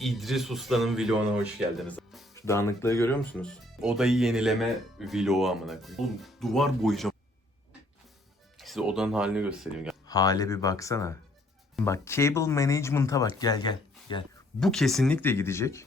İdris Usta'nın vloguna hoş geldiniz. Şu dağınıklığı görüyor musunuz? Odayı yenileme vlogu amına koyayım. Oğlum duvar boyayacağım. Size odanın halini göstereyim. Gel. Hale bir baksana. Bak cable management'a bak gel gel gel. Bu kesinlikle gidecek.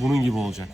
Bunun gibi olacak.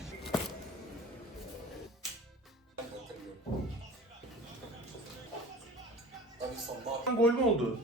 Gol mü oldu?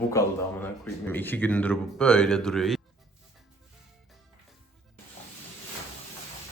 Bu kaldı amına koyayım. İki gündür bu böyle duruyor.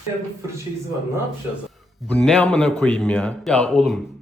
Ya bu fırça izi var ne yapacağız? Bu ne amına koyayım ya? Ya oğlum.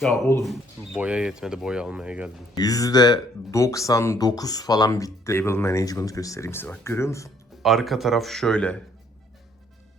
Ya oğlum. Boya yetmedi boya almaya geldim. %99 falan bitti. Table management göstereyim size bak görüyor musun? Arka taraf şöyle.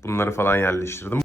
Bunları falan yerleştirdim.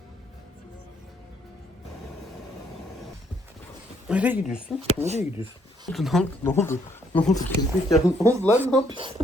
Nereye gidiyorsun? Nereye gidiyorsun? Ne oldu? Ne oldu? Ne oldu? Gerizekalı ne oldu lan? Ne yapıyorsun?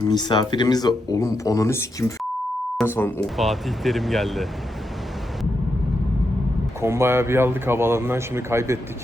Misafirimiz oğlum onunu sikim son o Fatih Terim geldi. Kombaya bir aldık havaalanından şimdi kaybettik.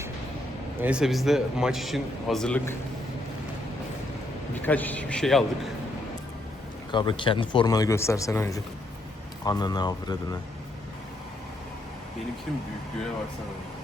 Neyse biz de maç için hazırlık birkaç bir şey aldık. Kabra kendi formanı göstersen önce. Ananı avradını. Benimkinin büyüklüğüne baksana.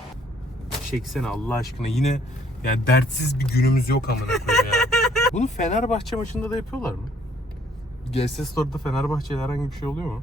Çeksene Allah aşkına yine ya dertsiz bir günümüz yok amına koyayım ya. Bunu Fenerbahçe maçında da yapıyorlar mı? GS Store'da Fenerbahçe'de herhangi bir şey oluyor mu?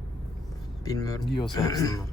Bilmiyorum. Diyorsa yapsınlar.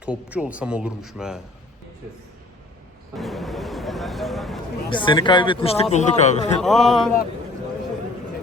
Topçu olsam olurmuş be. Biz seni kaybetmiştik bulduk abi.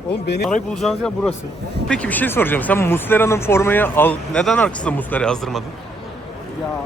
Oğlum beni arayı bulacağınız yer burası. Peki bir şey soracağım. Sen Muslera'nın formayı al. Neden arkasında Muslera'yı azdırmadın? Ya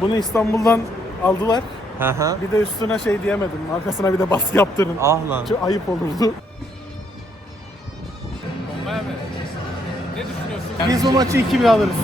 bunu İstanbul'dan aldılar. Hı hı. Bir de üstüne şey diyemedim. Arkasına bir de baskı yaptırın. Ah lan. Çok ayıp olurdu. Biz bu maçı 2-1 alırız.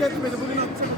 Boş geçmedi. Bugün atsana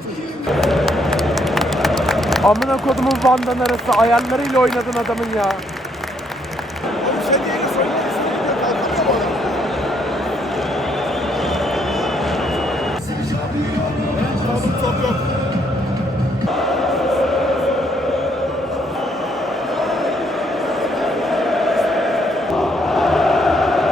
Amına kodumun Van'dan arası ayarlarıyla oynadın adamın ya.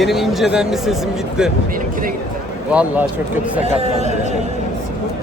Benim inceden bir sesim gitti. Benimki de gitti. Vallahi çok kötü sakatlandı.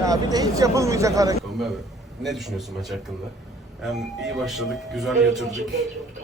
Ya bir de hiç yapılmayacak hareket. Ne düşünüyorsun maç hakkında? Yani iyi başladık, güzel götürdük.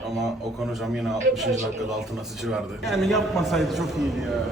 Ama Okan hocam yine 60. dakikada altına sıçıverdi. Yani yapmasaydı çok iyiydi ya.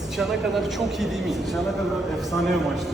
Sıçana kadar çok iyi değil miydi? Sıçana kadar efsane bir maçtı.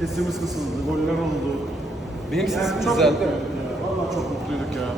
Sesimiz kısıldı, goller oldu. Benim sesim Yani çok güzeldi. Vallahi çok mutluyduk ya.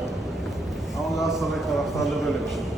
Ama Galatasaray taraftarlığı böyle bir şey.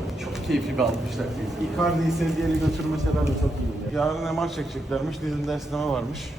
Keyifli bir 60 dakikaydı. Icardi'yi sevdiğini götürmeseler de çok iyiydi. Yarın maç çekeceklermiş, dizinde esneme varmış.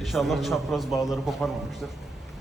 İnşallah çapraz bağları koparmamıştır.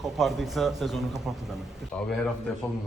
Kopardıysa sezonu kapattı demektir. Abi her hafta yapalım mı?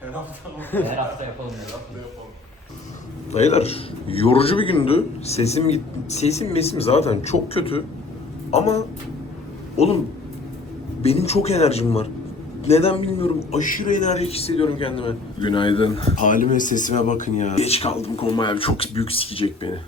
Her hafta Her hafta yapalım ya. Dayılar yorucu bir gündü. Sesim git sesim mesim zaten çok kötü. Ama oğlum benim çok enerjim var. Neden bilmiyorum. Aşırı enerjik hissediyorum kendimi. Günaydın. Halime sesime bakın ya. Geç kaldım komba abi. Çok büyük sikecek beni.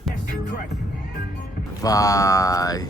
Vay.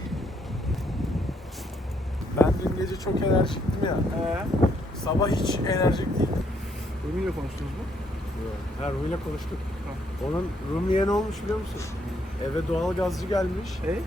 Ben dün gece çok enerjiktim ya. Ee, sabah hiç enerjik değildim. Rumi'yle konuştunuz mu? Yok. Ha Rumi'yle konuştuk. Onun Rumi'ye ne olmuş biliyor musun? Eve doğal gazcı gelmiş. E?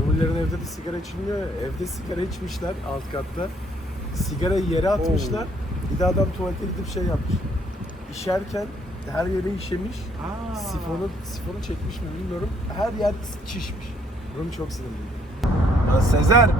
Rumilerin evde de sigara içilmiyor. Evde sigara içmişler alt katta. Sigarayı yere atmışlar. Bir de adam tuvalete gidip şey yapmış. İşerken her yere işemiş. Sifonu, sifonu çekmiş mi bilmiyorum. Her yer şişmiş. Rumi çok sinirliydi. Lan Sezer!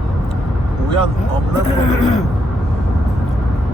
Uyan amına koyayım.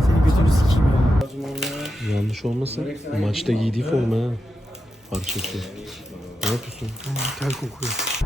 Seni götünü sikeyim Yanlış olmasın. Maçta giydiği forma ha. Parçası. Ne yapıyorsun? Tel kokuyor.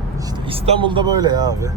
İstanbul'da böyle ya abi.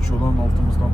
Geçiyor lan altımızdan.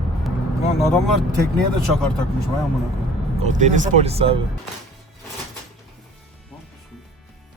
Lan adamlar tekneye de çakar takmış vay amına koyayım. O deniz polisi abi.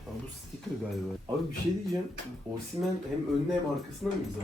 Abi bu sticker galiba. Abi bir şey diyeceğim. Osimhen hem önüne hem arkasına mı imza?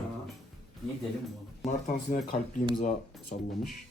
Niye deli mi bu? Mertens yine kalpli imza sallamış.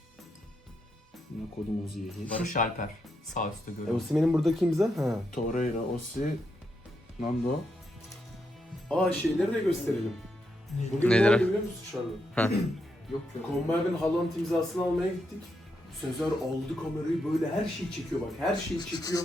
Yine kodumuz iyi. Barış Alper. Sağ üstte E, görüyorum. Osimhen'in buradaki imza? Ha. Torreira, Ossi, Nando. Aa şeyleri de gösterelim. Bugün ne biliyor musun Charlotte? Yok yok. Combine'ın Haaland imzasını almaya gittik. Sezer aldı kamerayı böyle her şeyi çekiyor bak. Her şeyi çekiyor.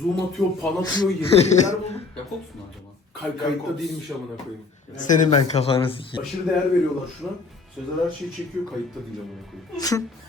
Zoom atıyor, pan atıyor, yeni şeyler bulduk. Jakobs mu acaba? Kay kayıtta değilmiş amına koyayım. Senin ben kafanı sikeyim. Aşırı değer veriyorlar şuna. Sezer her şeyi çekiyor, kayıtta değil amına koyayım.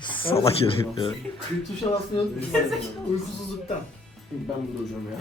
Salak herif ya. Bir tuşa basmıyor Uykusuzluktan. Ben burada hocam ya.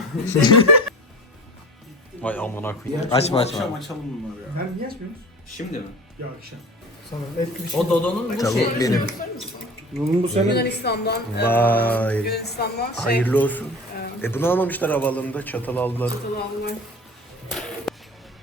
Vay amına koyayım. Açma açma. açalım bunları ya. Ben niye açmıyorsun? Şimdi mi? Ya akşam. Sana etkili O Dodo'nun bu şey. benim. Bunun bu sene Yunanistan'dan, Vay. eee, Yunanistan'dan şey, Hayırlı olsun. Evet. E bunu almamışlar havaalanında çatal aldılar. aldılar.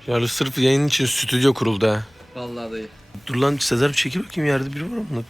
Ya sırf yayın için stüdyo kuruldu ha. Vallahi dayı. Dur lan Sezer bir çekil bakayım yerde biri var mı?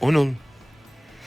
O ne oğlum?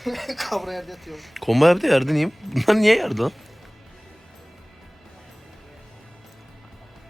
Kavra yerde yatıyor. Komba evde yerde niye? Bunlar niye yerde lan?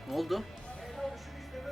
Ne oldu?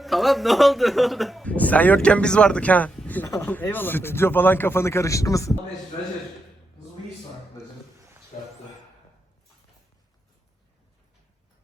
Tamam ne oldu ne oldu? Sen yokken biz vardık ha. Eyvallah. Stüdyo falan kafanı karıştırmasın.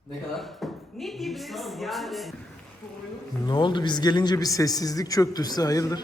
Ne kadar? Ne oldu biz gelince bir sessizlik çöktü size hayırdır?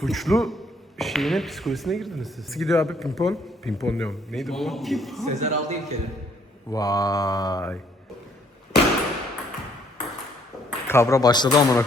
Suçlu şeyine psikolojisine girdiniz siz. Nasıl gidiyor abi pimpon? Pimpon diyorum. Neydi bu? Sezer aldı ilk eli. Vay. Kavra başladı amına.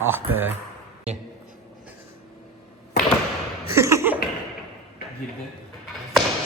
Ah be. Girdi.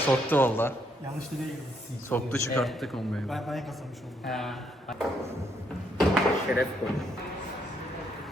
Soktu valla. Yanlış dile girdim. Soktu çıkarttı komboyu. Ben, ben kasamış oldum. Şeref koy.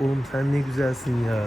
Oğlum sen ne güzelsin ya.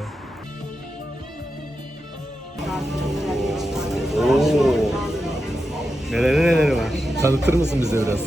Neler neler var. Tanıtır mısın bize biraz?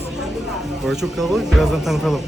Böyle çok kalabalık birazdan tanıtalım.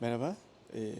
Merhaba. Ee,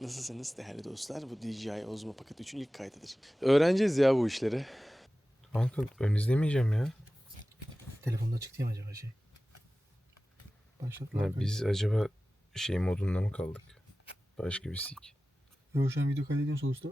nasılsınız değerli dostlar? Bu DJI Osmo Pocket 3'ün ilk kaydıdır. Öğreneceğiz ya bu işleri. Kanka ön izlemeyeceğim ya. Telefonda çıktı ya acaba şey? Başlat Ya biz acaba şey modunda mı kaldık? Başka bir sik. Yo şu an video kaydediyorsun sol üstte.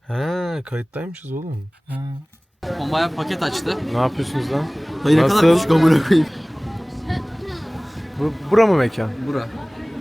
Ha kayıttaymışız oğlum. Ha. Bombaya paket açtı. Ne yapıyorsunuz lan? Dayı ne Nasıl? kadar küçük amına koyayım. Bu, bura mı mekan? Bura.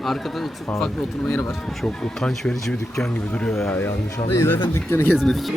Arkada otur, ufak bir oturma yeri var. Çok utanç verici bir dükkan gibi duruyor ya yanlış Dayı anlama. zaten dükkanı gezmedik.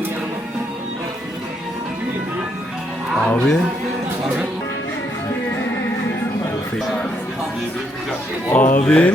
Abi. Abi.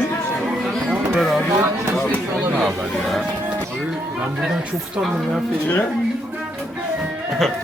Ben buradan çok utandım ya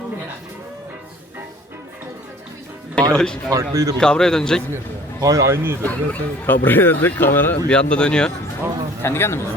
Feri. Kabraya dönecek. Hayır aynıydı. Kabraya döndük kamera bir anda dönüyor. Kendi kendine mi?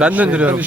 Ben döndürüyorum.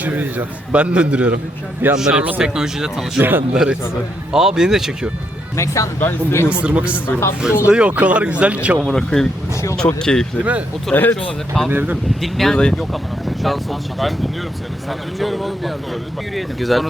Ben döndürüyorum. Bir anda Charlotte teknolojiyle tanışıyor. Bir anda resmen. Aa beni de çekiyor. Mekan. Bunu ısırmak istiyorum. Dayı o kadar güzel ki amına koyayım. Çok keyifli. Değil mi? Oturup Evet. şey olabilir. Dinleyebilir Dinleyen yok amına. Son Ben dinliyorum seni. Sen dinliyorum oğlum bir yandan. Yürüyelim. Güzel.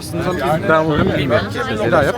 Ben bunu bilmiyorum. Bir daha yap.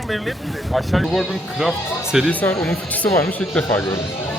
Aşağı Warburg'un Craft serisi var. Onun fıçısı varmış. ilk defa gördüm.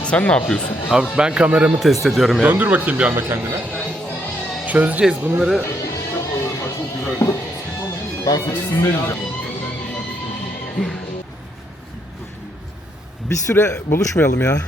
Sen ne yapıyorsun? Abi ben kameramı test ediyorum ya. Döndür bakayım bir anda kendine. Çözeceğiz bunları. Ben fıçısını deneyeceğim. Bir süre buluşmayalım ya.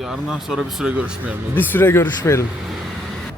Yarından sonra bir süre görüşmeyelim. Bir süre görüşmeyelim.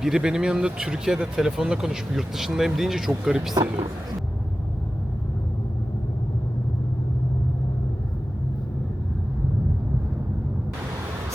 Biri benim yanımda Türkiye'de telefonla konuşup yurt dışındayım deyince çok garip hissediyorum.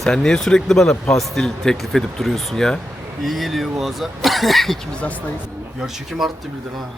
Sen niye sürekli bana pastil teklif edip duruyorsun ya? İyi geliyor boğaza. İkimiz hastayız. Yer çekim arttı birden ha.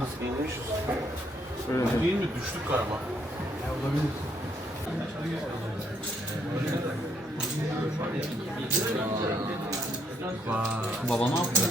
Öyle değil mi? Düştük galiba. Baba ne yapıyor?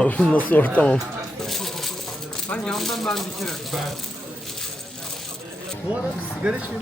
Abi nasıl ortamım?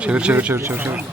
Çevir çevir çevir çevir çevir.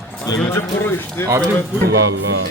Abi Allah Allah.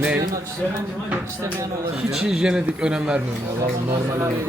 Ne? Hiç hijyenetik önem vermiyorum. Vallahi normal değil.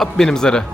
At benim zara.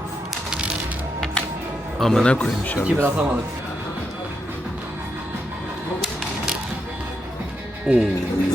Amına koyayım şu an. Bir atamadık.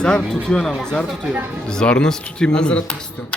Zar tutuyor ama zar tutuyor. Zar nasıl tutayım bunu? atmak istiyorum.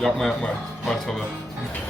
Yapma yapma. Parçala.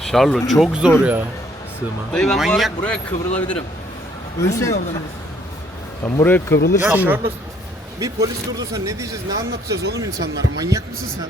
Şarlo çok zor ya. Sığma. Dayı ben buraya, buraya kıvrılabilirim. Ölsene oradan. Ben buraya kıvrılırsam mı? bir polis durdu sen ne diyeceğiz? Ne anlatacağız oğlum insanlara? Manyak mısın sen?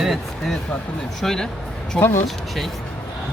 Evet, evet farkındayım. Şöyle, çok şey,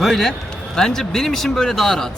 böyle. Bence benim için böyle daha rahat.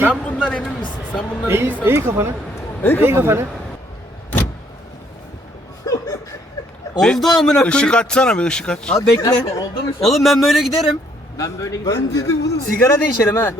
Sen bundan emin misin? Sen bundan emin misin? kafanı. Eğ kafanı. Oldu amına koyayım. Işık açsana bir ışık aç. Abi bekle. Oğlum ben böyle giderim. Ben böyle giderim. Ben dedim bunu. Sigara da içerim ha.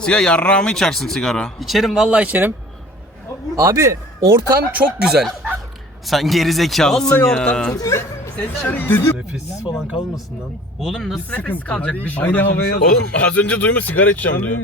Sigara yarrağımı içersin sigara. İçerim vallahi içerim. Abi ortam çok güzel. Sen geri zekalısın Vallahi ya. ortam çok güzel. Sezer. Nefessiz falan kalmasın lan. Oğlum nasıl nefes kalacak bir şey? Aynı havaya Oğlum az önce duymuş sigara içeceğim diyor.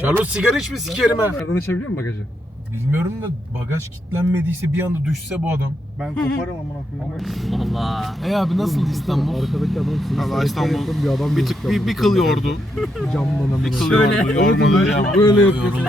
Şarlo sigara içme sikerim ha. Nereden açabiliyor musun bagajı? Bilmiyorum da bagaj kilitlenmediyse bir anda düşse bu adam. Ben koparım amına koyayım. Allah. E abi nasıl İstanbul? Arkadaki adam Allah İstanbul bir adam bir tık bir, bir kıl yordu. camdan Bir kıl yordu. Yormadı ya. Böyle yapıyorsun.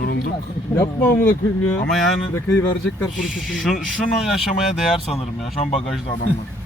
Yorulduk. Yapma amına koyayım ya. Ama yani Plakayı verecekler polis şu, şunu yaşamaya değer sanırım ya. Şu an bagajda adam var.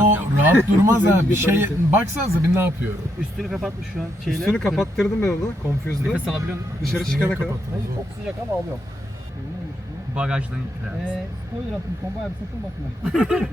O rahat durmaz ha. Bir şey baksanıza bir ne yapıyor. Üstünü kapatmış şu an. Şeyler. Üstünü kapattırdım ben onu. Confused'ı. Nefes alabiliyor musun? Dışarı çıkana kadar. Çok sıcak ama alıyorum. Bagajdan yükler. Eee spoiler attım. Komba bir satın bakma.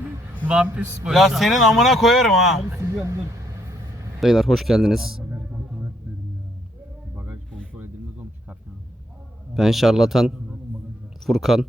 Vampir spoiler. ya senin amına koyarım ha. Siliyorum dur. Beyler hoş geldiniz. Ben şarlatan Furkan.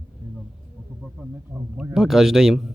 Bagajdayım.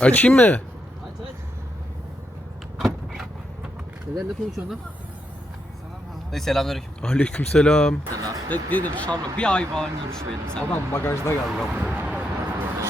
Açayım mı? Neden ne konuşuyorsun lan? Hey selamünaleyküm. Aleykümselam. Dedim Şarlo bir ay falan görüşmeyelim sen. Adam bagajda geldi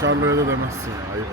Şarlo'ya da demezsin ya. Ayıp.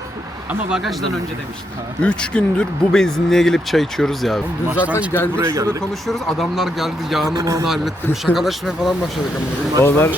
Ama bagajdan önce demiştin. 3 gündür bu benzinliğe gelip çay içiyoruz ya. Dün Maçtan zaten çıktık, geldik buraya şurada geldik. konuşuyoruz. Adamlar geldi yağını mağını halletti. Şakalaşmaya falan başladık ama. Onlar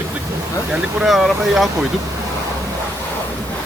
Geldik buraya arabaya yağ koyduk.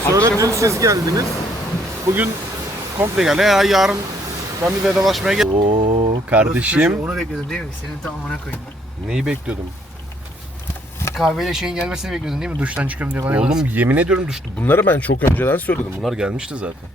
Sonra Akşamın dün siz geldiniz. Bugün komple geldi. Ya yarın ben bir vedalaşmaya gel. Oo kardeşim. Onu bekliyordun değil mi? Senin tam amına koyayım. Neyi bekliyordum? Kahveyle şeyin gelmesini bekliyordun değil mi? Duştan çıkıyorum diye bana Oğlum yemin ediyorum düştü. Bunları ben çok önceden söyledim. Bunlar gelmişti zaten.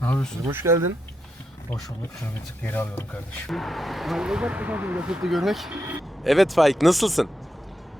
Ne yapıyorsun? Hoş geldin. Hoş bulduk. Şunu bir tık geri alıyorum kardeşim. Rafet'i görmek. Evet Faik nasılsın?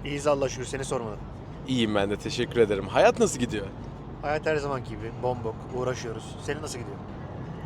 İyiyiz Allah şükür seni sormadım. İyiyim ben de teşekkür ederim. Hayat nasıl gidiyor? Hayat her zamanki gibi. Bombok. Uğraşıyoruz. Senin nasıl gidiyor?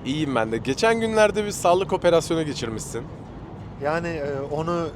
İyiyim ben de. Geçen günlerde bir sağlık operasyonu geçirmişsin. Yani e, onu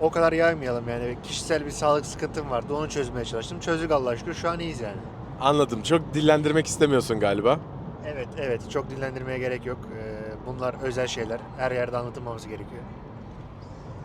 o kadar yaymayalım yani. Kişisel bir sağlık sıkıntım vardı. Onu çözmeye çalıştım. Çözdük Allah'a şükür. Şu an iyiyiz yani. Anladım. Çok dillendirmek istemiyorsun galiba. Evet, evet. Çok dinlendirmeye gerek yok. E, Bunlar özel şeyler. Her yerde anlatılmamız gerekiyor.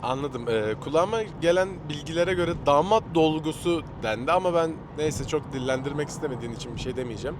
Anladım. Ee, kulağıma gelen bilgilere göre damat dolgusu dendi ama ben neyse çok dillendirmek istemediğin için bir şey demeyeceğim.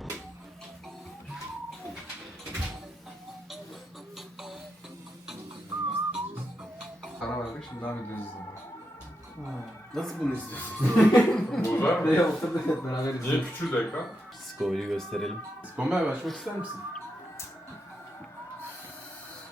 Devam ediyoruz Nasıl bunu istiyorsun? Burada Ne yaptın? Beraber niye küçüldü ekran? Psikoloji gösterelim. Kombi abi açmak ister misin?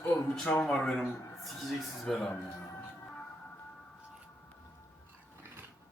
Oğlum uçağım var benim. Sikeceksiz belamı ya.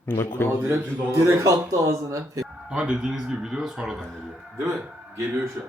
Bak direkt, Direkt attı ağzına. Ama dediğiniz gibi video da sonradan geliyor. Değil mi? Geliyor şu an.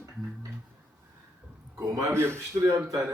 Omar bir yapıştır ya bir tane.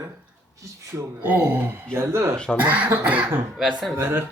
Hiçbir şey olmuyor. Oh. Geldi mi? Versene. Ver.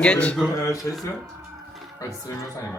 Geç. Dur eğer şeyse. Acı sevmiyorsan yeme.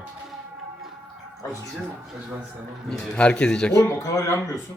Acı Yiyecek misin? Acı ben sevmem. Herkes yiyecek. Oğlum o kadar yanmıyorsun.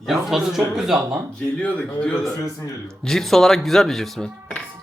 Ya tadı çok güzel lan. Geliyor da gidiyor Evet, da. süresin geliyor. Cips olarak güzel bir cips mi?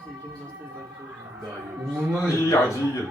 İkimiz hastayız daha güzel olacak. Daha iyi. Acı iyi gelir.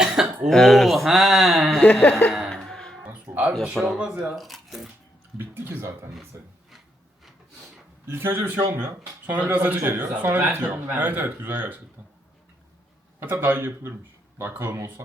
Oo Evet. ha. Abi bir şey olmaz ya. Bitti ki zaten mesela. İlk önce bir şey olmuyor. Sonra Tadı- biraz tadı acı çok geliyor. güzel. Sonra Ben bitiyor. tadını beğendim. Evet evet güzel gerçekten. Hatta daha iyi yapılırmış. Daha kalın olsa.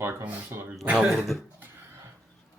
Daha kalın olsa daha güzel. Ha vurdu.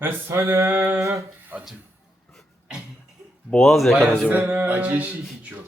Esale. Acı. Boğaz yakar Bayağı acaba. güzel. Acı eşiği hiç yok.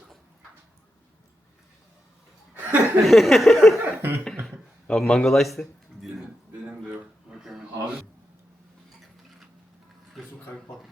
Abi mango ice Dilim. Benim de yok. Abi. Resul kalbi patlamıştı.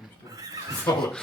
Sağ ol.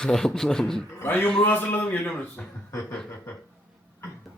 Ben yumruğu hazırladım geliyorum Resul.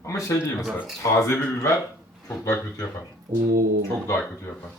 Ama şey değil mesela. Taze bir biber çok daha kötü yapar. Oo. Çok daha kötü yapar.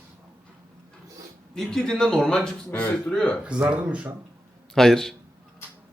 İlk yediğinde normal cips gibi Evet. hissettiriyor ya. Kızardın mı şu an? Hayır.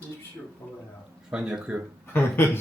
Hiçbir şey yok baba ya. Şu an yakıyor.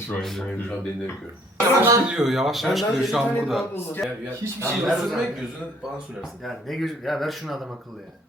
Şu an şu yapıyor. an beni de yakıyor. Yavaş gidiyor, yavaş yavaş gidiyor şu an burada. Gel gel. Hiçbir şey yok. sürmek gözüne bana sürersin. Ya ne gözü ya ver şunu adam akıllı ya.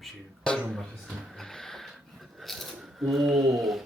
Bir şey yok. Oo.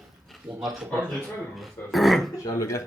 Onlar çok Abi mi mesela? Şarlo gel.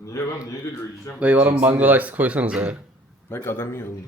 Niye lan? Niye geliyor? Yiyeceğim. Dayı bana mango ice koysanız ya. Bak adam yiyor onu.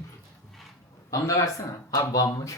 Bana da versene. Abi bağımlılık.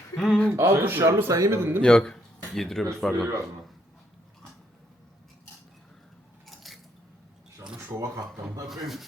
Aa dur Şarlo sen yemedin değil mi? Yok. Yediriyormuş Pardon. Şarlo şova kalktı amına koyayım.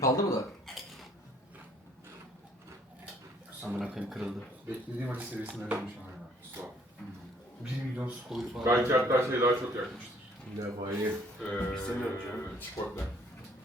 Kaldı mı da? Amına koyayım kırıldı. Beklediğim acı seviyesinde vermiş ama ya. Sağ ol. 1 milyon su koyu falan. Belki hatta şey daha çok yakmıştır. Ye. Ee, İstemiyorum canım. Çikolata.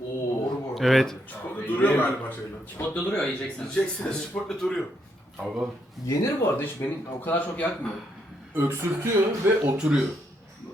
Oo. bu. Evet. Çikolata duruyor galiba şeyler. Çikolata duruyor yiyeceksin. Yiyeceksiniz çikolata duruyor. Abi Yenir bu arada hiç benim o kadar çok yakmıyor. öksürtüyor ve oturuyor.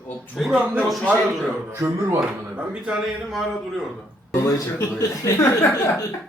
O Buramda Çok hiçbir hala şey duruyor duruyor. orada. Kömür var bana. Ben bir tane yedim hala duruyor orada. Dolayı çek dolayı.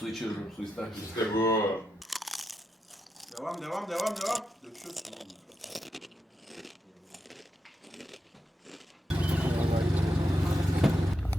su içiyorum su ister misin? İşte bu. Devam devam devam devam. Döküyorsun oğlum.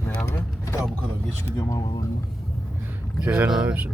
Ne abi? Daha bu kadar geç gidiyorum havaalanına. Sezer ne yapıyorsun?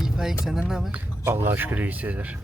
İyi Faik senden ne haber? Allah'a şükür iyi Sezer.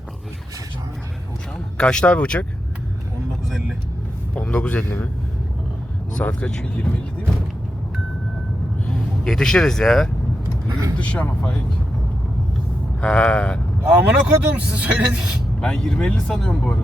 Kaçta abi uçak? 19.50. 19.50 mi? Saat kaç? 20 değil mi? Yetişiriz ya. Yurt dışı ama Faik. Ha. Amına kodum size söyledik. Ben 20-50 sanıyorum bu arada.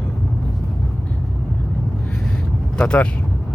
Tatar.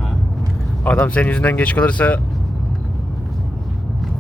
Ha. Adam senin yüzünden geç kalırsa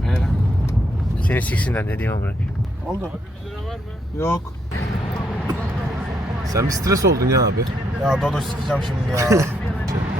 Ee, seni siksinler ne diyeyim amına. Oldu. Yok. sen bir stres oldun ya abi. Ya Dodo sikeceğim şimdi ya.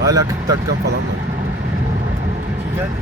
Hala 40 dakikan falan var.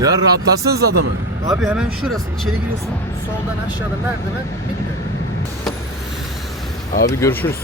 Ya rahatlatsanız adamı. Abi hemen şurası içeri giriyorsun soldan aşağıda merdiven bitti. Abi görüşürüz.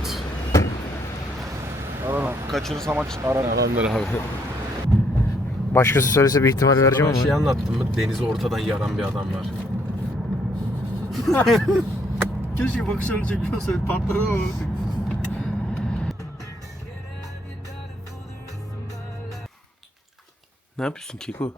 At. Arana. Kaçırırsam aç arana. Aranlar abi. Başkası söylese bir ihtimal vereceğim Ben ama. şey anlattım mı? Denizi ortadan yaran bir adam var. Keşke bakışlarını çekmiyorsa patladı ama. Ne yapıyorsun Keko?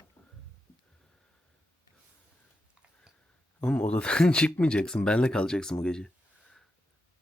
Oğlum odadan çıkmayacaksın. Benle kalacaksın bu gece.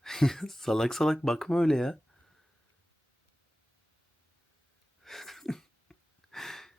salak salak bakma öyle ya.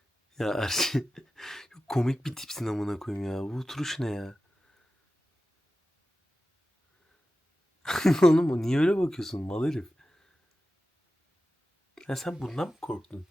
ya Erçin. Çok komik bir tipsin amına koyayım ya. Bu oturuş ne ya? Oğlum niye öyle bakıyorsun mal herif? Ya sen bundan mı korktun?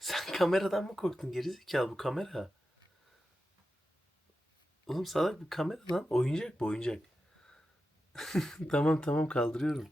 Sen kameradan mı korktun? Gerizekalı bu kamera. Oğlum salak bu kamera lan. Oyuncak bu oyuncak. tamam tamam kaldırıyorum.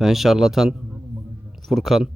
Ben şarlatan Furkan.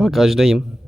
Bagajdayım.